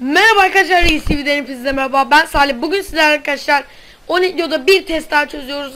Merhaba arkadaşlar Reis TV'den hepinize merhaba. Ben Salih. Bugün sizler arkadaşlar 10 videoda bir test daha çözüyoruz.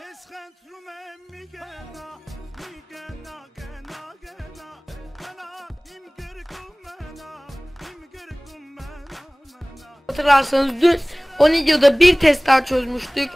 Hatırlarsanız dün 10 videoda bir test daha çözmüştük.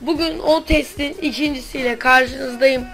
Bugün o testin ikincisiyle karşınızdayım.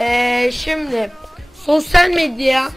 Ee, Şimdi Sosyal medya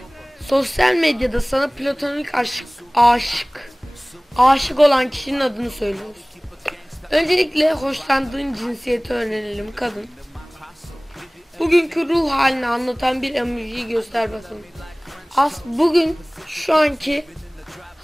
Sosyal medyada sana platonik aşk Aşık aşık olan kişinin adını söylüyoruz. Öncelikle hoşlandığın cinsiyeti öğrenelim kadın. Bugünkü ruh halini anlatan bir emojiyi göster bakalım. As bugün şu anki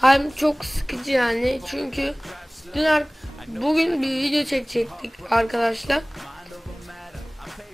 halim çok sıkıcı yani çünkü dün bugün bir video çekecektik arkadaşlar.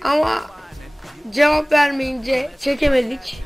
Ama cevap vermeyince çekemedik.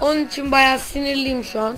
Onun için bayağı sinirliyim şu an.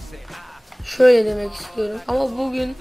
Şöyle demek istiyorum. Ama bugün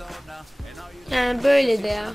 yani böyle de ya.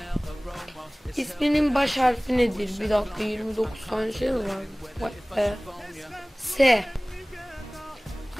İsminin baş harfi nedir? Bir dakika 29 tane şey mi var? Vay. S.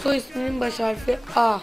Soy isminin baş harfi A.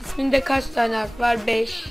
İsminde kaç tane harf var? 5.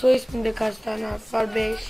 Soy isminde kaç tane harf var? 5.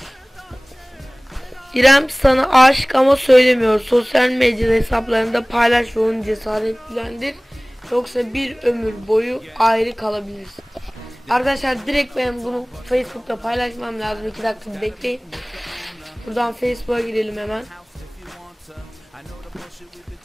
İrem sana aşık ama söylemiyor. Sosyal medya hesaplarında paylaş ve onu cesaretlendir. Yoksa bir ömür boyu ayrı kalabilirsin. Arkadaşlar direkt ben bunu Facebook'ta paylaşmam lazım. 2 dakika bekleyin. Buradan Facebook'a girelim hemen.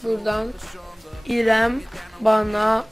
Buradan İrem bana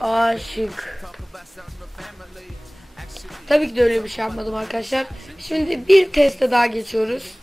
aşık. Tabii ki de öyle bir şey yapmadım arkadaşlar. Şimdi bir teste daha geçiyoruz.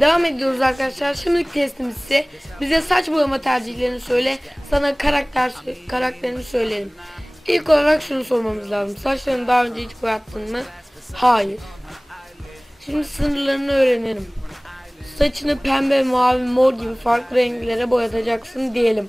Devam ediyoruz arkadaşlar. Şimdiki testimiz ise bize saç boyama tercihlerini söyle. Sana karakter karakterini söyleyelim. İlk olarak şunu sormamız lazım. Saçlarını daha önce hiç boyattın mı? Hayır. Şimdi sınırlarını öğrenelim. Saçını pembe, mavi, mor gibi farklı renklere boyatacaksın diyelim.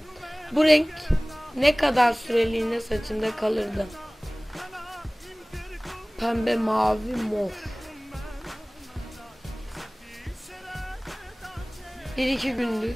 Bu renk ne kadar süreliğine saçında kalırdı? Pembe, mavi, mor. Bir iki günlük.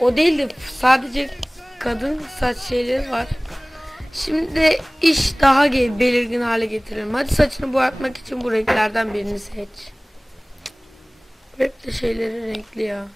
O değil de sadece kadın saç şeyleri var. Şimdi iş daha belirgin hale getirelim. Hadi saçını boyatmak için bu renklerden birini seç. Hep de şeyleri renkli ya.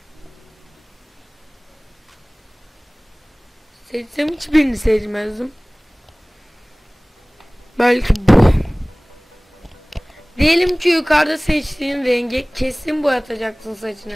Seçsem hiçbirini seçmezdim. Belki bu. Diyelim ki yukarıda seçtiğin rengi kesin boyatacaksın saçını.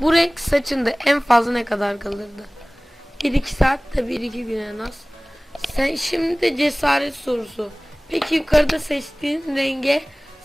Bu renk saçında en fazla ne kadar kalırdı? 1-2 saat de 1-2 gün en az. Sen şimdi de cesaret sorusu. Peki yukarıda seçtiğin renge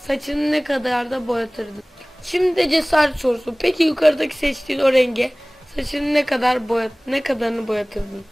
saçını ne kadar da boyatırdın? Şimdi de cesaret sorusu. Peki yukarıdaki seçtiğin o renge saçını ne kadar boyat ne kadarını boyatırdın?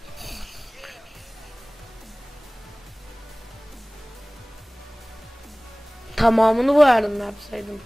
Tamamını boyardım yapsaydım.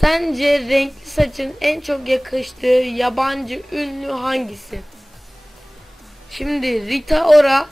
Sence renkli saçın en çok yakıştığı yabancı ünlü hangisi? Şimdi Rita Ora,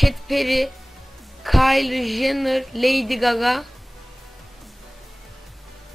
Katy Perry, Kylie Jenner, Lady Gaga.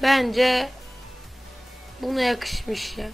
Bence buna yakışmış ya.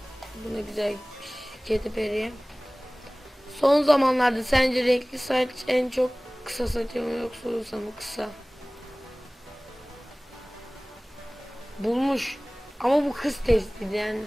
Buna güzel gitmiş. Katy Perry'e. Son zamanlarda sence renkli saç en çok kısa saçı mı yoksa uzun mu kısa? Bulmuş. Ama bu kız testiydi yani.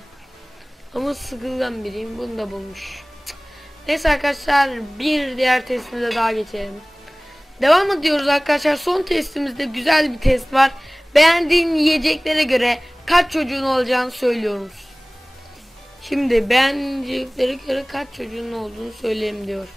Ama sıkılgan biriyim. Bunu da bulmuş. Neyse arkadaşlar bir diğer testimize daha geçelim. Devam ediyoruz arkadaşlar. Son testimizde güzel bir test var. Beğendiğin yiyeceklere göre kaç çocuğun olacağını söylüyoruz. Şimdi beğendiklere göre kaç çocuğun olduğunu söyleyeyim diyor.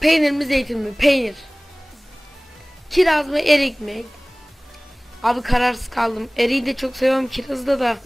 Peynir mi zeytin mi? Peynir. Kiraz mı erik mi? Abi kararsız kaldım. Eriği de çok seviyorum. Kirazda da.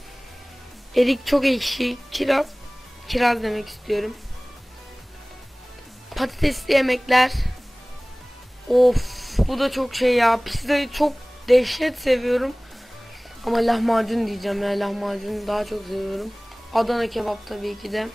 Erik çok ekşi. Kiraz. Kiraz demek istiyorum. Patatesli yemekler. Of bu da çok şey ya. Pizzayı çok dehşet seviyorum. Ama lahmacun diyeceğim ya. Lahmacunu daha çok seviyorum. Adana kebap tabii ki de.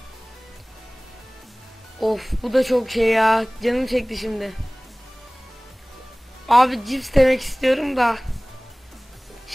Of bu da çok şey ya. Canım çekti şimdi. Abi cips demek istiyorum da.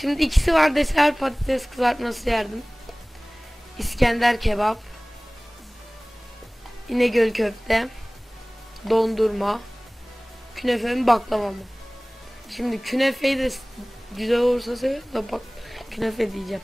Şimdi ikisi var deseler patates kızartması yerdim. İskender kebap. İnegöl köfte. Dondurma. Künefe mi baklava mı? Şimdi künefeyi de güzel olursa severim de bak künefe diyeceğim.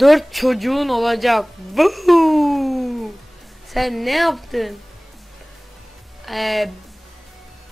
Dört çocuğun olacak. Vuhuu! Sen ne yaptın? Ee,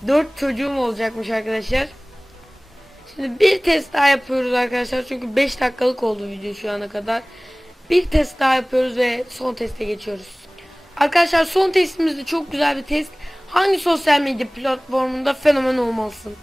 dört çocuğum olacakmış arkadaşlar. Şimdi bir test daha yapıyoruz arkadaşlar. Çünkü 5 dakikalık oldu video şu ana kadar. Bir test daha yapıyoruz ve son teste geçiyoruz. Arkadaşlar son testimiz de çok güzel bir test. Hangi sosyal medya platformunda fenomen olmalısın?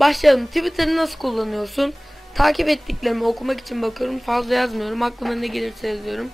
Başlayalım. Twitter'ı nasıl kullanıyorsun? Takip ettiklerimi okumak için bakıyorum. Fazla yazmıyorum. Aklıma ne gelirse yazıyorum.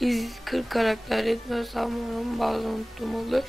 İz 40 karakter yetmez sanmıyorum. Bazen unuttuğum olur.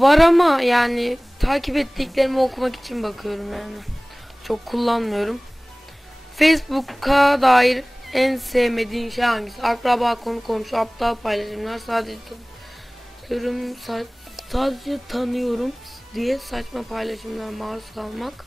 Var ama yani takip ettiklerimi okumak için bakıyorum yani. Çok kullanmıyorum. Facebook'a dair en sevmediğin şey hangisi? Akraba, konu komşu, aptal paylaşımlar sadece tanıyorum, sa- sadece tanıyorum diye saçma paylaşımlara maruz kalmak.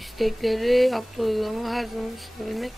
İstekleri yaptığı uygulama her zaman üstlenebilmek.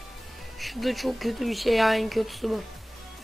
Şu da çok kötü bir şey ya en kötüsü bu.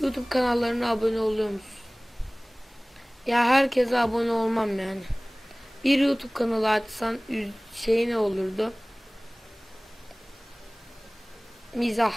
YouTube kanallarına abone oluyor musun? Ya herkese abone olmam yani. Bir YouTube kanalı açsan şey ne olurdu? Mizah.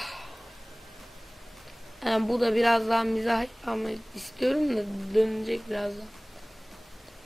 Yani bu da biraz daha mizah ama istiyorum da dönecek birazdan.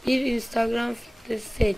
Bir Instagram filtresi seç.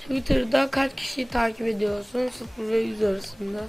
Twitter'da kaç kişiyi takip ediyorsun? 0 ve 100 arasında.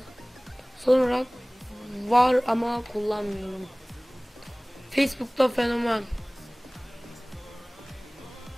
Son olarak var ama kullanmıyorum. Facebook'ta fenomen.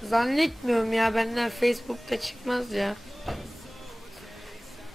Zannetmiyorum ya benden Facebook'ta çıkmaz ya.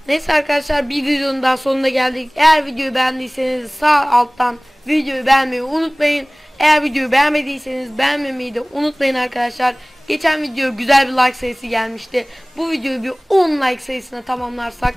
Neyse arkadaşlar bir videonun daha sonuna geldik. Eğer videoyu beğendiyseniz sağ alttan videoyu beğenmeyi unutmayın. Eğer videoyu beğenmediyseniz beğenmemeyi de unutmayın arkadaşlar. Geçen video güzel bir like sayısı gelmişti. Bu videoyu bir 10 like sayısına tamamlarsak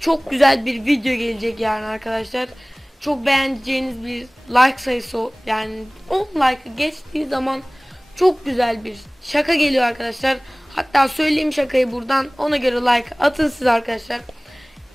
çok güzel bir video gelecek yani arkadaşlar. Çok beğeneceğiniz bir like sayısı yani 10 like geçtiği zaman çok güzel bir şaka geliyor arkadaşlar. Hatta söyleyeyim şakayı buradan ona göre like atın siz arkadaşlar.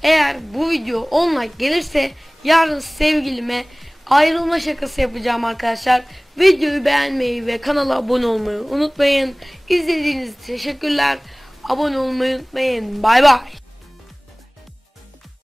Eğer bu video 10 like gelirse yarın sevgilime ayrılma şakası yapacağım arkadaşlar. Videoyu beğenmeyi ve kanala abone olmayı unutmayın. İzlediğiniz teşekkürler. Abone olmayı unutmayın. Bay bay.